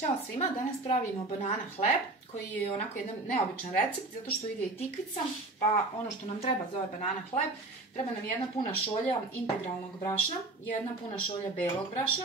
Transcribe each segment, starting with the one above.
Ćao svima, danas pravimo banana hleb koji je onako jedan neobičan recept zato što ide i tikvica, pa ono što nam treba za ovaj banana hleb, treba nam jedna puna šolja integralnog brašna, jedna puna šolja belog brašna,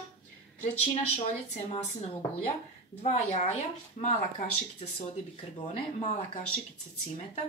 trećina šoljice maslinovog ulja, dva jaja, mala kašikica sode bikarbone, mala kašikica cimeta,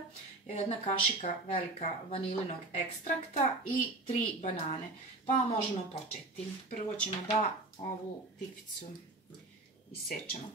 jedna kašika velika vanilinog ekstrakta i tri banane. Pa možemo početi. Prvo ćemo da ovu tikvicu isečemo.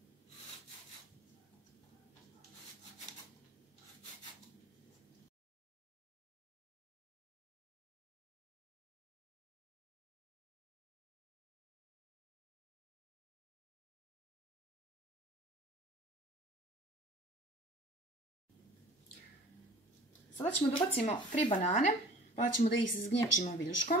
Sada ćemo da bacimo tri banane, pa ćemo da ih zgnječimo viljuškom.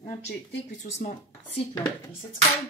Znači, tikvicu smo sitno iseckali.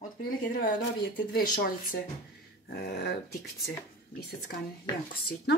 Otprilike treba da dobijete dve šoljice e, tikvice iseckane jako sitno.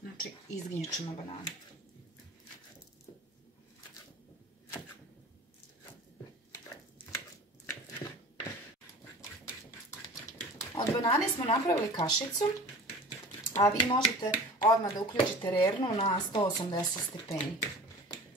Znači, izgnječimo banane. Od banane smo napravili kašicu a vi možete odmah da uključite rernu na 180 stepeni.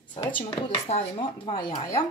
Sada ćemo tu da stavimo dva jaja.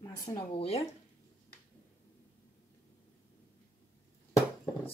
Maslinovo ulje.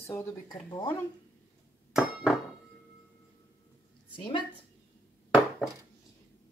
Sodu bikarbonu. Cimet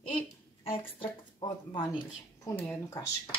i ekstrakt od vanilje. Puno jednu kašiku.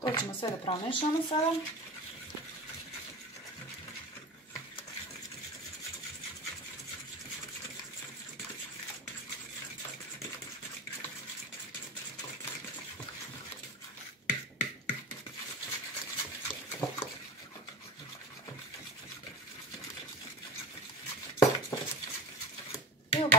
To ćemo sve da promešamo sada.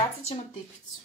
I ubacit ćemo tikvicu.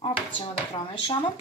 Opet ćemo da promešamo.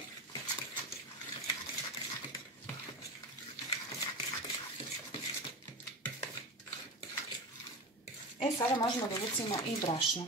E, sada možemo da uvucimo i brašno.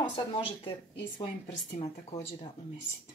Ovo sad možete i svojim prstima također da umesite.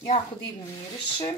Jako divno miriše.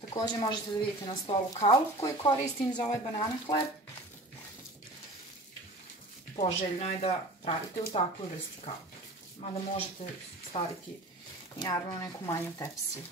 Također možete da vidite na stolu kalup koji koristim za ovaj banana hleb poželjno je da pravite u takvoj vrsti kalupa. Mada možete staviti naravno neku manju tepsiju.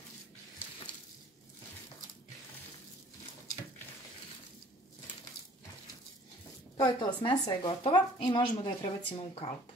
To je to, smesa je gotova i možemo da je prebacimo u kalup.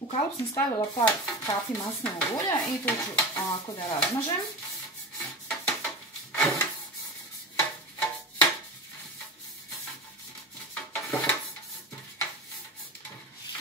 U kalup sam stavila par kapi masnog ulja i tu ću ovako da razmažem.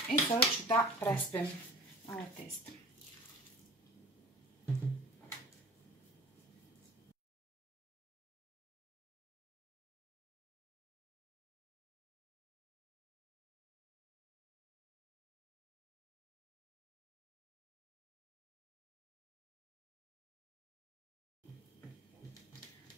I sada ću da prespem ovo testo.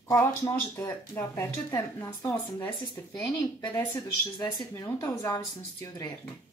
Kolač možete da pečete na 180 stepeni 50 do 60 minuta u zavisnosti od rerne.